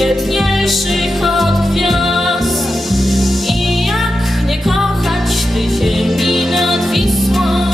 świetniejszych od gwiazd. I jak nie kochać tej ziemi nad Wisłą,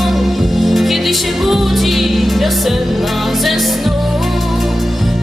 kiedy się budzi wiosenna ze snu,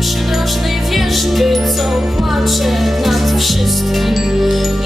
przydrożnej wieżby, co płacze nad wszystkim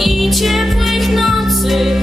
i ciepłych nocy.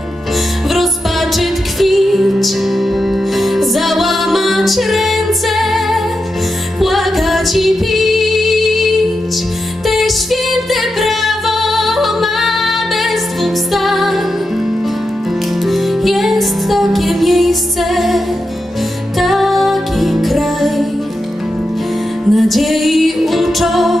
nadziei uczą.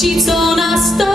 Ci, co nas to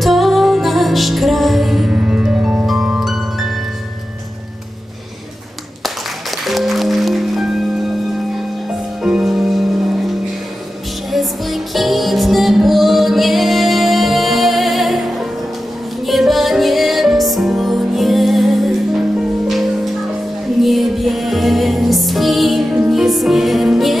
niezmiennie,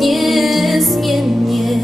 niezmiennie.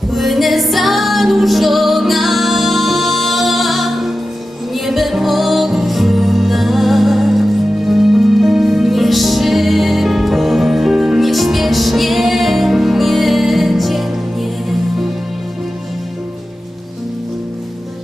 Płynę zanurzona, niebem odurzona. Nie szybko, nie śpiesznie, niedziennie.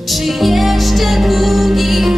Czy jeszcze długi